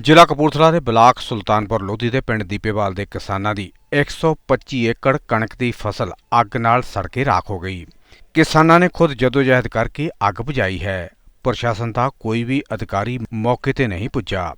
ਜ਼ਿਲ੍ਹਾ ਕਪੂਰਥਲਾ ਦੇ ਬਲਾਕ ਸੁਲਤਾਨਪੁਰ ਲੋਧੀ ਦੇ ਪਿੰਡ ਦੀਪੇਵਾਲ ਦੇ ਕਿਸਾਨਾਂ ਦੀ 125 ਏਕੜ ਕਣਕ ਦੀ ਫਸਲ ਅੱਗ ਨਾਲ ਸੜ ਕੇ ਰਾਖ ਹੋ ਗਈ। ਕਿਸਾਨਾਂ ਨੇ ਖੁਦ ਜਦੋਜਹਿਦ ਕਰਕੇ ਅੱਗ ਬੁਝਾਈ ਹੈ। ਪ੍ਰਸ਼ਾਸਨ ਦਾ ਕੋਈ ਵੀ ਅਧਿਕਾਰੀ ਮੌਕੇ ਤੇ ਨਹੀਂ ਪੁੱਜਾ।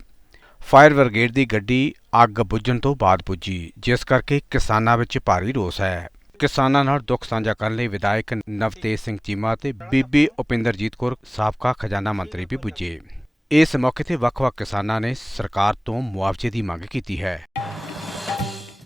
ਫਾਇਰ ਬ੍ਰਿਗੇਡ ਦੀ ਗੱਡੀ ਅੱਗ ਬੁਝਣ ਤੋਂ ਬਾਅਦ ਪੁੱਜੀ, ਜਿਸ ਕਰਕੇ ਕਿਸਾਨਾਂ ਵਿੱਚ ਭਾਰੀ ਰੋਸ ਹੈ। ਕਿਸਾਨਾਂ ਨਾਲ ਦੁੱਖ ਸਾਂਝਾ ਕਰਨ ਲਈ ਵਿਧਾਇਕ ਨਵਤੇਜ ਸਿੰਘ ਚੀਮਾ ਤੇ ਬੀਬੀ ਉਪਿੰਦਰਜੀਤ ਕੌਰ, ਸਾਬਕਾ ਖਜ਼ਾਨਾ ਮੰਤਰੀ ਵੀ ਪੁੱਜੇ। ਇਸ ਮੌਕੇ ਤੇ ਵੱਖ-ਵੱਖ ਕਿਸਾਨਾਂ ਨੇ ਸਰਕਾਰ ਤੋਂ ਮੁਆਵਜ਼ੇ ਦੀ ਮੰਗ ਕੀਤੀ ਹੈ।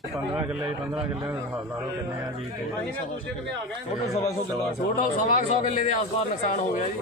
15 ਕਿੱਲੇ 15 ਕਿੱਲੇ ਦਾ ਹਿਸਾਬ ਲਾ ਲਓ ਕਿੰਨੇ ਆ ਜੀ ਤੇ ਟੋਟਲ ਸਵਾ ਸੌ ਕਿੱਲੇ ਟੋਟਲ ਸਵਾ ਸੌ ਕਿੱਲੇ ਦੇ ਆਸ-ਪਾਸ ਨੁਕਸਾਨ ਹੋ। ਗਿਆ ਜੀ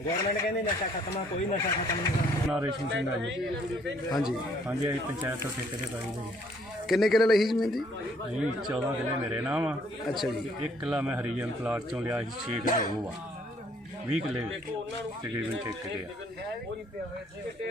ਗਵਰਨਮੈਂਟ ਕਹਿੰਦੀ ਨਸ਼ਾ ਖਤਮ ਆ ਕੋਈ ਨਸ਼ਾ ਖਤਮ ਨਹੀਂ ਨਾ ਰੇਸ਼ਮ ਸਿੰਘ ਆ ਜੀ ਹਾਂਜੀ। ਹਾਂਜੀ ਅਸੀਂ ਪੰਚਾਇਤ ਤੋਂ ਠੇਕੇ ਤੇ ਪਾਈ ਜੀ ਕਿੰਨੇ ਕਿੱਲੇ ਲਈ ਜ਼ਮੀਨ ਦੀ? ਅਸੀਂ 14 ਕਿੱਲੇ ਮੇਰੇ ਨਾਮ ਆ। ਅੱਛਾ ਜੀ। ਇੱਕ ਕਿੱਲਾ ਮੈਂ ਹਰੀਜਨ ਪਲਾਟ ਚੋਂ ਲਿਆ ਸੀ 6 ਕਿੱਲੇ ਉਹ ਆ। 20 ਕਿੱਲੇ ਤਕਰੀਬਨ ਠੇਕੇ ਤੇ ਆ।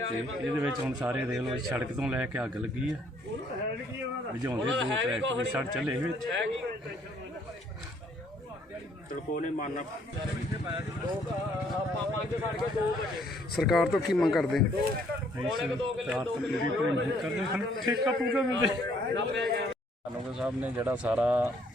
ਤੇ ਇਹਦੇ ਵਿੱਚ ਹੁਣ ਸਾਰੇ ਦੇਖ ਲਓ ਸੜਕ ਤੋਂ ਲੈ ਕੇ ਅੱਗ ਲੱਗੀ ਆ। ਬੁਝਾਉਂਦੇ ਦੋ ਟਰੈਕਟਰ ਵੀ ਸੜ ਚੱਲੇ ਵਿੱਚ ਸਰਕਾਰ ਤੋਂ ਕੀ ਮੰਗ ਕਰਦੇ? ਚਾਰ ਤੋਂ ਪੂਰੀ ਪੂਰੀ ਕਰਦੇ ਹਨ ਠੇਕਾ ਪੂਰਾ ਮਿਲੇ ਕਾਨੂੰਗੋ ਸਾਹਿਬ ਨੇ ਜਿਹੜਾ ਸਾਰਾ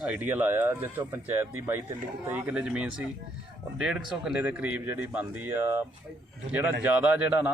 ਆਈਡੀਆ ਲਾਇਆ ਜਿਸ ਤੋਂ ਪੰਚਾਇਤ ਦੀ 22 ਤੇ 23 ਕਿੱਲੇ ਜ਼ਮੀਨ ਸੀ ਔਰ 150 ਕਿੱਲੇ ਦੇ ਕਰੀਬ ਜਿਹੜੀ ਬਣਦੀ ਆ ਜਿਹੜਾ ਜ਼ਿਆਦਾ ਜਿਹੜਾ ਨਾ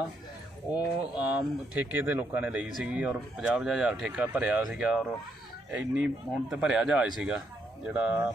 ਉਹ ਆਮ ਠੇਕੇ ਤੇ ਲੋਕਾਂ ਨੇ ਲਈ ਸੀਗੀ ਔਰ 50 ਹਜ਼ਾਰ ਠੇਕਾ ਭਰਿਆ ਸੀਗਾ ਔਰ ਇੰਨੀ ਹੁਣ ਤੇ ਭਰਿਆ ਜਹਾਜ਼ ਸੀਗਾ ਜਿਹੜਾ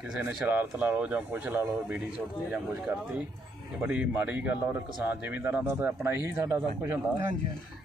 ਕਿਸੇ ਨੇ ਸ਼ਰਾਰਤ ਲਾ ਲਓ ਜਾਂ ਕੁਛ ਲਾ ਲਓ ਬੀੜੀ ਸੁੱਟਦੀ ਜਾਂ ਕੁਛ ਕਰਤੀ ਇਹ ਬੜੀ ਮਾੜੀ ਗੱਲ ਆ ਔਰ ਕਿਸਾਨ ਜ਼ਿਮੀਂਦਾਰਾਂ ਦਾ ਤਾਂ ਆਪਣਾ ਇਹੀ ਸਾਡਾ ਸਭ ਕੁਝ ਹੁੰਦਾ।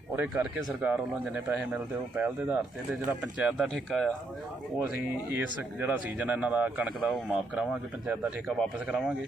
ਔਰ ਇਹ ਕਰਕੇ ਸਰਕਾਰ ਵੱਲੋਂ ਜਿੰਨੇ ਪੈਸੇ ਮਿਲਦੇ ਉਹ ਪਹਿਲ ਦੇ ਆਧਾਰ ਤੇ ਤੇ ਜਿਹੜਾ ਪੰਚਾਇਤ ਦਾ ਠੇਕਾ ਆ ਉਹ ਅਸੀਂ ਇਸ ਜਿਹੜਾ ਸੀਜ਼ਨ ਇਹਨਾਂ ਦਾ ਕਣਕ ਦਾ ਉਹ ਮਾਫ ਕਰਾਵਾਂਗੇ ਪੰਚਾਇਤ ਦਾ ਠੇਕਾ ਵਾਪਸ ਕਰਾਵਾਂਗੇ।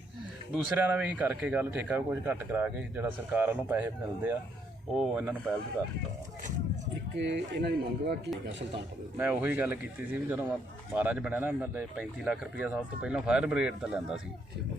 ਦੂਸਰਿਆਂ ਨਾਲ ਵੀ ਕਰਕੇ ਗੱਲ ਠੇਕਾ ਵੀ ਕੁਝ ਘੱਟ ਕਰਾ ਕੇ ਜਿਹੜਾ ਸਰਕਾਰ ਵੱਲੋਂ ਪੈਸੇ ਮਿਲਦੇ ਆ ਉਹ ਇਹਨਾਂ ਨੂੰ ਪਹਿਲ ਦੇ ਆਧਾਰ ਤੇ ਇੱਕ ਇਹਨਾਂ ਦੀ ਮੰਗ ਵਾ ਕਿ ਸੁਲਤਾਨਪੁਰ ਮੈਂ ਉਹੀ ਗੱਲ ਕੀਤੀ ਸੀ ਵੀ ਜਦੋਂ ਮੈਂ 12 ਚ ਬਣਿਆ ਨਾ ਮਤਲਬ 35 ਲੱਖ ਰੁਪਇਆ ਸਭ ਤੋਂ ਪਹਿਲਾਂ ਫਾਇਰ ਬ੍ਰਿਗੇਡ ਦਾ ਲੈਂਦਾ ਸੀ।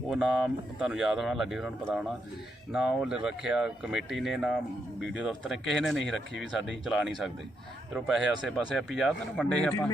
ਉਹ ਨਾ ਤੁਹਾਨੂੰ ਯਾਦ ਹੋਣਾ ਲੱਗੇ ਉਹਨਾਂ ਨੂੰ ਪਤਾ ਹੋਣਾ ਨਾ ਉਹ ਲ- ਰੱਖਿਆ ਕਮੇਟੀ ਨੇ ਨਾ ਵੀਡੀਓ ਦਫ਼ਤਰ ਨੇ ਕਿਸੇ ਨੇ ਨਹੀਂ ਰੱਖੀ ਵੀ ਸਾਡੀ ਚਲਾ ਨਹੀਂ ਸਕਦੇ। ਫਿਰ ਉਹ ਪੈਸੇ ਆਸੇ ਪਾਸੇ ਆਪੀ ਯਾਦ ਤੈਨੂੰ ਵੰਡੇ ਸੀ ਆਪਾਂ?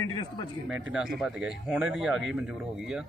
ਮੇਨਟੇਨੈਂਸ ਤੋਂ ਭੱਜ ਗਏ। ਹੁਣ ਇਹਦੀ ਆ ਗਈ ਮਨਜ਼ੂਰ ਹੋ ਗਈ ਆ।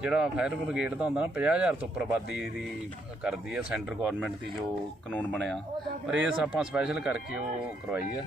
ਜਿਹੜਾ ਫਾਇਰ ਬ੍ਰਿਗੇਡ ਦਾ ਹੁੰਦਾ ਨਾ 50000 ਤੋਂ ਉੱਪਰ ਆਬਾਦੀ ਦੀ ਕਰਦੀ ਆ ਸੈਂਟਰ ਗਵਰਨਮੈਂਟ ਦੀ ਜੋ ਕਾਨੂੰਨ ਬਣਿਆ। ਪਰ ਇਸ ਆਪਾਂ ਸਪੈਸ਼ਲ ਕਰਕੇ ਉਹ ਕਰਵਾਈ ਆ।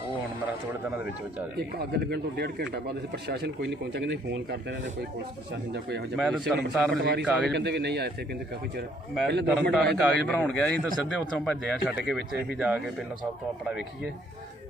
ਉਹ ਹੁਣ ਮੇਰਾ ਥੋੜੇ ਦਿਨਾਂ ਦੇ ਵਿੱਚ ਵਿੱਚ ਆ ਇੱਕ ਅੱਗ ਲੱਗਣ ਤੋਂ ਡੇਢ ਘੰਟਾ ਬਾਅਦ ਅਸੀਂ ਪ੍ਰਸ਼ਾਸਨ ਕੋਈ ਨਹੀਂ ਪਹੁੰਚਿਆ ਕਹਿੰਦੇ ਫੋਨ ਕਰਦੇ ਰਹੇ ਕੋਈ ਪੁਲਿਸ ਪ੍ਰਸ਼ਾਸਨ ਜਾਂ ਕੋਈ ਇਹੋ ਜਿਹਾ ਮੈਂ ਤਾਂ ਤਰਨਤਾਰਨ ਦੀ ਕਾਗਜ਼- ਕਹਿੰਦੇ ਵੀ ਨਹੀਂ ਆਏ ਇੱਥੇ ਕਹਿੰਦੇ ਕਾਫੀ ਚਿਰ ਮੈਂ ਤਰਨਤਾਰਨ ਕਾਗਜ਼ ਭਰਾਉਣ ਗਿਆ ਸੀ ਤਾਂ ਸਿੱਧੇ ਉੱਥੋਂ ਭੱਜੇ ਆ ਛੱਡ ਕੇ ਵਿੱਚ ਇਹ ਵੀ ਜਾ ਕੇ ਪਹਿਲਾਂ ਸਭ ਤੋਂ ਆਪਣਾ ਵੇਖੀਏ।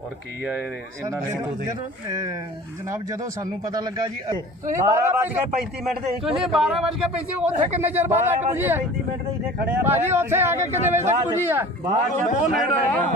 ਔਰ ਕੀ ਆ ਇਹ? ਇਹਨਾਂ ਨੇ ਜਦੋਂ ਅਹ, ਜਨਾਬ ਜਦੋਂ ਸਾਨੂੰ ਪਤਾ ਲੱਗਾ ਜੀ 12 ਵੱਜ ਕੇ 35 ਮਿੰਟ ਦੇ ਤੁਸੀਂ 12 ਵਜੇ ਕੇ ਪੈਂਤੀ ਉੱਥੇ ਕਿੰਨੇ ਚਿਰ ਬਾਅਦ ਅੱਗ ਬੁਝੀ ਹੈ 35 ਮਿੰਟ ਦੇ ਇੱਥੇ ਖੜਿਆ ਭਾਜੀ ਉੱਥੇ ਆ ਕੇ ਕਿੰਨੇ ਵਜੇ ਤੱਕ ਬੁਝੀ ਹੈ ਬਾਹਰ ਜਦੋਂ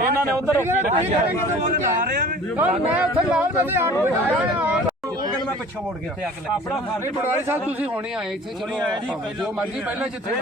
ਇਹਨਾਂ ਨੇ ਉਧਰ ਰੋਕੀ ਰੱਖੀ ਮੈਂ ਉੱਥੇ ਲਾਲ ਬੰਦੇ ਆ ਕੇ ਕਹਿੰਦਾ ਮੈਂ ਪਿੱਛੋਂ ਮੁੜ ਗਿਆ। ਆਪਣਾ ਫਰਜ਼ ਪਟਵਾਰੀ ਸਾਹਿਬ ਤੁਸੀਂ ਹੁਣੇ ਆਏ ਇੱਥੇ ਚਲੋ ਜੋ ਮਰਜ਼ੀ ਪਹਿਲਾਂ ਜਿੱਥੇ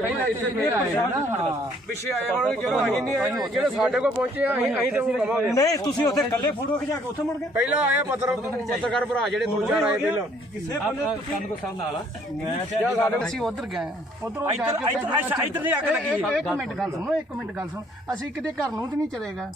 ਪਹਿਲਾਂ ਇੱਥੇ ਫੇਰ ਆਏ ਨਾ। ਪਿੱਛੇ ਆਏ ਹੁਣ ਜਦੋਂ ਅਸੀਂ ਨਹੀਂ ਆਏ। ਜਿਹੜੇ ਸਾਡੇ ਕੋਲ ਪਹੁੰਚੇ ਆ ਅਸੀਂ ਅਸੀਂ ਤਾਂ ਉਹ ਕਵਾਂਗੇ ਨਹੀਂ ਤੁਸੀਂ ਉੱਥੇ ਇਕੱਲੇ ਫੋਟੋ ਖਿਚਾ ਕੇ ਉੱਥੇ ਮੁੜ ਗਏ? ਪਹਿਲਾਂ ਆਏ ਪੱਤਰ ਪੱਤਰਕਾਰ ਭਰਾ ਜਿਹੜੇ ਦੋ ਚਾਰ ਆਏ ਪਹਿਲਾਂ। ਕਿਸੇ ਬੰਦੇ ਕੰਨ ਕੋ ਨਾਲ ਮੈਂ ਜਾਂ ਸਾਡੇ ਅਸੀਂ ਉਧਰ ਗਏ ਉਧਰੋਂ ਜਾ ਕੇ ਇੱਧਰ ਇੱਧਰ ਨਹੀਂ ਅੱਗ ਲੱਗੀ। ਇੱਕ ਮਿੰਟ ਗੱਲ ਸੁਣੋ ਇੱਕ ਮਿੰਟ ਗੱਲ ਸੁਣੋ। ਅਸੀਂ ਕਿਤੇ ਘਰ ਨੂੰ ਤੇ ਨਹੀਂ ਚਲੇਗਾ।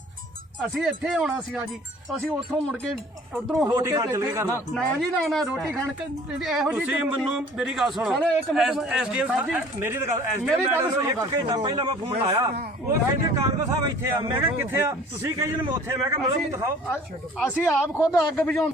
ਅਸੀਂ ਇੱਥੇ ਹੋਣਾ ਸੀਗਾ ਜੀ। ਅਸੀਂ ਉੱਥੋਂ ਮੁੜ ਕੇ ਉਧਰੋਂ ਹੋ ਕੇ ਖਾਣ ਚਲੇ ਗਏ ਘਰ। ਨੂੰ। ਨਾ ਜੀ ਨਾ ਨਾ ਰੋਟੀ ਖਾਣ ਕੇ ਇਹੋ ਜੀ ਤੁਸੀਂ ਮੈਨੂੰ ਮੇਰੀ ਗੱਲ ਸੁਣੋ। ਚਲੋ ਇੱਕ ਮਿੰਟ ਐਸਡੀਐਮ ਸਾਹਿਬ ਜੀ, ਮੇਰੀ ਤਾਂ ਗੱਲ ਮੇਰੀ ਐਸਡੀਐਮ ਗੱਲ ਮੈਡਮ ਸੁਣੋ, ਨੂੰ ਇੱਕ ਘੰਟਾ ਪਹਿਲਾਂ ਮੈਂ ਫੋਨ ਲਾਇਆ। ਉਹ ਕਹਿੰਦੇ ਕਾਂਗਰਸ ਸਾਹਿਬ ਇੱਥੇ ਆ। ਮੈਂ ਕਿਹਾ ਕਿੱਥੇ ਆ? ਤੁਸੀਂ ਕਹੀ ਜਨ ਮੈਂ ਉੱਥੇ ਆ। ਮੈਂ ਕਿਹਾ ਮੈਨੂੰ ਦਿਖਾਓ। ਅ- ਅਸੀਂ ਆਪ ਖੁਦ ਅੱਗ ਬੁਝਾਉਣ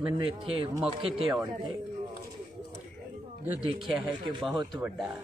ਮੈਨੂੰ ਇੱਥੇ ਮੌਕੇ ਤੇ ਆਉਣ ਤੇ ਜੋ ਦੇਖਿਆ ਹੈ ਕਿ ਬਹੁਤ ਵੱਡਾ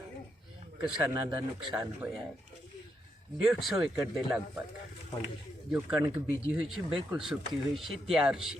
ਕਿਸਾਨਾਂ ਦਾ ਨੁਕਸਾਨ ਹੋਇਆ ਹੈ। 150 ਏਕੜ ਦੇ ਲਗਭਗ ਜੋ ਕਣਕ ਬੀਜੀ ਹੋਈ ਸੀ ਬਿਲਕੁਲ ਸੁੱਕੀ ਹੋਈ ਸੀ ਤਿਆਰ ਸੀ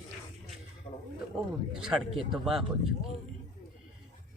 ਤੇ ਉਹ ਸੜ ਕੇ ਤਬਾਹ ਹੋ ਚੁੱਕੀ ਹੈ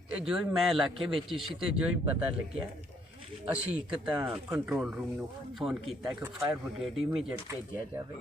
ਤੇ ਜੋ ਹੀ ਮੈਂ ਇਲਾਕੇ ਵਿੱਚ ਸੀ ਤੇ ਜੋ ਹੀ ਪਤਾ ਲੱਗਿਆ ਅਸੀਂ ਇੱਕ ਤਾਂ ਕੰਟਰੋਲ ਰੂਮ ਨੂੰ ਫੋਨ ਕੀਤਾ ਕਿ ਫਾਇਰ ਬ੍ਰਿਗੇਡ ਇਮੀਡੀਏਟ ਭੇਜਿਆ ਜਾਵੇ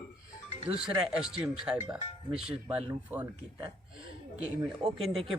ਦੂਸਰਾ ਐਸਟੀਐਮ ਸਾਹਿਬਾ ਮਿਸਿਸ ਬਾਲ ਨੂੰ ਫੋਨ ਕੀਤਾ ਕਿ ਉਹ ਕਹਿੰਦੇ ਕਿ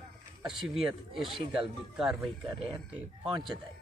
ਅਸੀਂ ਵੀ ਇਸੇ ਗੱਲ ਦੀ ਕਾਰਵਾਈ ਕਰ ਰਹੇ ਹਾਂ ਤੇ ਪਹੁੰਚਦਾ ਹੈ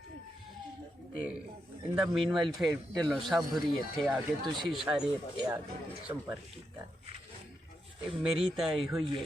ਤੇ ਇੰਦਾ ਮੀਨਵਾਈਲ ਫਿਰ ਢਿੱਲੋਂ ਸਾਹਿਬ ਹੁਰੀ ਇੱਥੇ ਆ ਕੇ ਤੁਸੀਂ ਸਾਰੇ ਇੱਥੇ ਆ ਕੇ ਸੰਪਰਕ ਕੀਤਾ। ਤੇ ਮੇਰੀ ਤਾਂ ਇਹੋ ਹੀ ਹੈ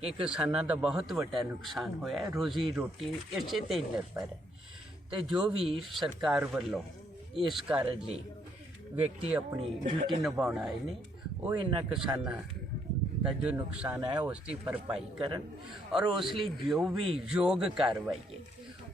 ਕਿ ਕਿਸਾਨਾਂ ਦਾ ਬਹੁਤ ਵੱਡਾ ਨੁਕਸਾਨ ਹੋਇਆ ਹੈ, ਰੋਜ਼ੀ ਰੋਟੀ ਇਸੇ ਤੇ ਨਿਰਭਰ ਹੈ। ਤੇ ਜੋ ਵੀ ਸਰਕਾਰ ਵੱਲੋਂ ਇਸ ਕਾਰਜ ਲਈ ਵਿਅਕਤੀ ਆਪਣੀ ਡਿਊਟੀ ਨਿਭਾਉਣ ਆਏ ਨੇ, ਉਹ ਇਹਨਾਂ ਕਿਸਾਨਾਂ ਦਾ ਜੋ ਨੁਕਸਾਨ ਹੈ, ਉਸ ਦੀ ਭਰਪਾਈ ਕਰਨ ਔਰ ਉਸ ਲਈ ਜੋ ਵੀ ਯੋਗ ਕਾਰਵਾਈ ਹੈ,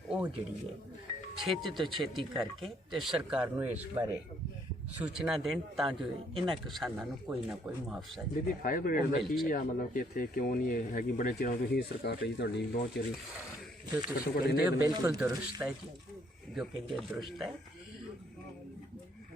ਉਹ ਜਿਹੜੀ ਹੈ ਛੇਤੀ ਤੋਂ ਛੇਤੀ ਕਰਕੇ ਤੇ ਸਰਕਾਰ ਨੂੰ ਇਸ ਬਾਰੇ ਸੂਚਨਾ ਦੇਣ ਤਾਂ ਜੋ ਇਹਨਾਂ ਕਿਸਾਨਾਂ ਨੂੰ ਕੋਈ ਨਾ ਕੋਈ ਮੁਆਵਜ਼ਾ ਦੀਦੀ ਫਾਇਰ ਬ੍ਰਿਗੇਡ ਦਾ ਕੀ ਆ? ਮਤਲਬ ਕਿ ਇੱਥੇ ਕਿਉਂ ਨਹੀਂ ਇਹ ਹੈਗੀ? ਬੜੇ ਚਿਰਾਂ ਤੋਂ ਹੀ ਸਰਕਾਰ ਰਹੀ ਤੁਹਾਡੀ ਬਹੁਤ ਚਿਰ ਜੋ ਤੁਸੀਂ ਕਹਿੰਦੇ ਹੋ ਬਿਲਕੁਲ ਦਰੁਸਤ ਹੈ ਜੀ। ਜੋ ਕਹਿੰਦੇ ਦਰੁਸਤ ਹੈ।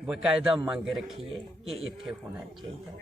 ਬਕਾਇਦਾ ਮੰਗ ਰੱਖੀ ਹੈ ਕਿ ਇੱਥੇ ਹੋਣਾ ਚਾਹੀਦਾ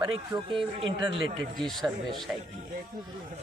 ਪਰ ਇਹ ਕਿਉਂਕਿ ਇੰਟਰਲੇਟਡ ਜੀ ਸਰਵਿਸ ਹੈਗੀ ਹੈ।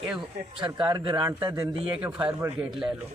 ਇਹ ਸਰਕਾਰ ਗ੍ਰਾਂਟ ਤਾਂ ਦਿੰਦੀ ਹੈ ਕਿ ਫਾਇਰ ਬ੍ਰਿਗੇਡ ਲੈ ਲਓ,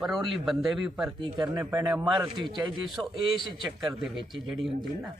ਪਰ ਉਹਲੀ ਬੰਦੇ ਵੀ ਭਰਤੀ ਕਰਨੇ ਪੈਣੇ, ਇਮਾਰਤ ਵੀ ਚਾਹੀਦੀ ਸੋ ਇਸ ਚੱਕਰ ਦੇ ਵਿੱਚ ਜਿਹੜੀ ਹੁੰਦੀ ਨਾ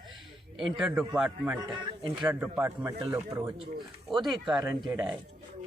inter department inter departmental approach ਉਹਦੇ ਕਾਰਨ ਜਿਹੜਾ ਹੈ,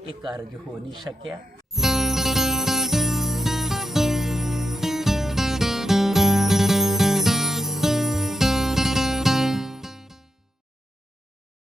ਇਹ ਕਾਰਜ ਹੋ ਨਹੀਂ ਸਕਿਆ।